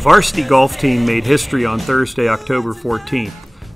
varsity golf team made history on Thursday, October 14th.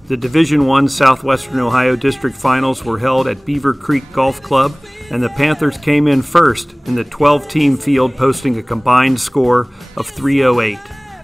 The Division I Southwestern Ohio District Finals were held at Beaver Creek Golf Club, and the Panthers came in first in the 12 team field, posting a combined score of 308.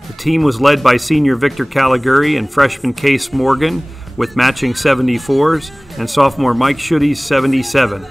The team was led by senior Victor Caliguri and freshman Case Morgan with matching 74s and sophomore Mike Schuttes 77.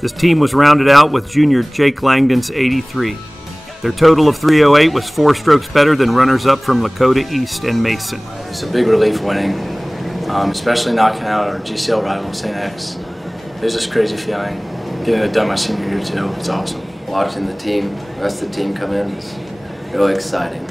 This team was rounded out with junior Jake Langdon's 83. Their total of 308 was four strokes better than runners up from Lakota East and Mason. It's a big relief winning, um, especially knocking out our GCL rival, St. X. It was just crazy feeling. Getting it done my senior year, too. It's awesome. Watching the team, the rest of the team come in was really exciting.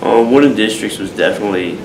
Um, winning districts was definitely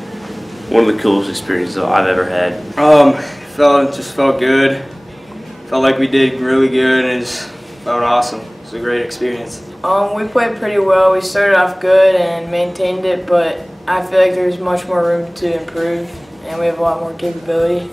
one of the coolest experiences I've ever had. Um, felt just felt good. Felt like we did really good, and it just felt awesome. It was a great experience. Um, we played pretty well. We started off good and maintained it, but I feel like there's much more room to improve, and we have a lot more capability.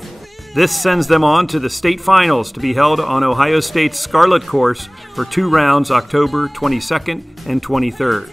This sends them on to the state finals to be held on Ohio State's Scarlet Course for two rounds October 22nd and 23rd.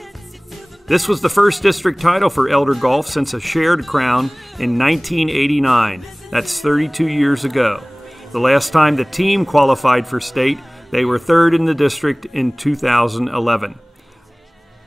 This was the first district title for Elder Golf since a shared crown in 1989. That's 32 years ago. The last time the team qualified for state, they were third in the district in 2011.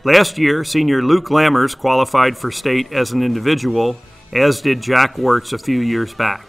Last year, senior Luke Lammers qualified for state as an individual, as did Jack Wirtz a few years back.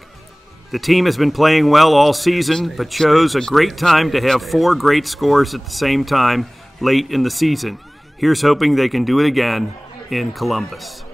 The team has been playing well all season, but chose a great time to have four great scores at the same time late in the season. Here's hoping they can do it again in Columbus.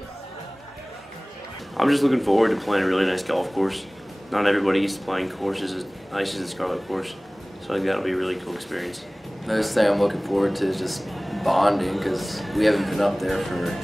I'm just looking forward to playing a really nice golf course. Not everybody gets to playing courses as nice as the Scarlet course, so I think that'll be a really cool experience. Most thing I'm looking forward to is just bonding because we haven't been up there for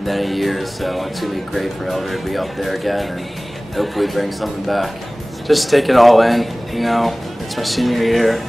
many years, so it's going to be great for Elder to be up there again and hopefully bring something back. Just take it all in, you know. It's my senior year.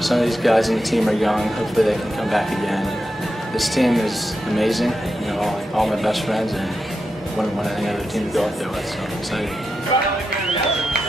Some of these guys in the team are young. Hopefully they can come back again. This team is amazing. You know, all, all my best friends, and wouldn't want any other team to go up there with. So I'm excited.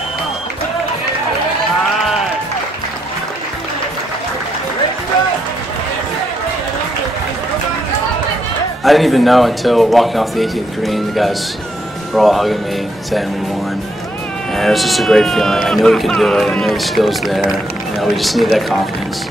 I didn't even know until walking off the 18th green, the guys were all hugging me, saying we won. And it was just a great feeling. I knew we could do it. I knew the skills there. You know, we just needed that confidence.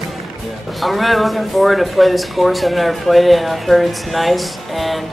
I'm really looking forward to play this course. I've never played it, and I've heard it's nice. And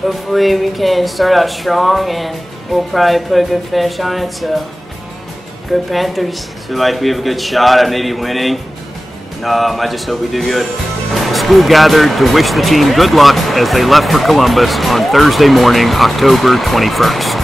hopefully, we can start out strong, and we'll probably put a good finish on it. So, good Panthers. Feel like we have a good shot at maybe winning. Um, I just hope we do good. The school gathered to wish the team good luck as they left for Columbus on Thursday morning, October 21st.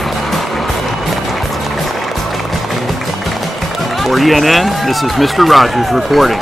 For ENN, this is Mr. Rogers reporting.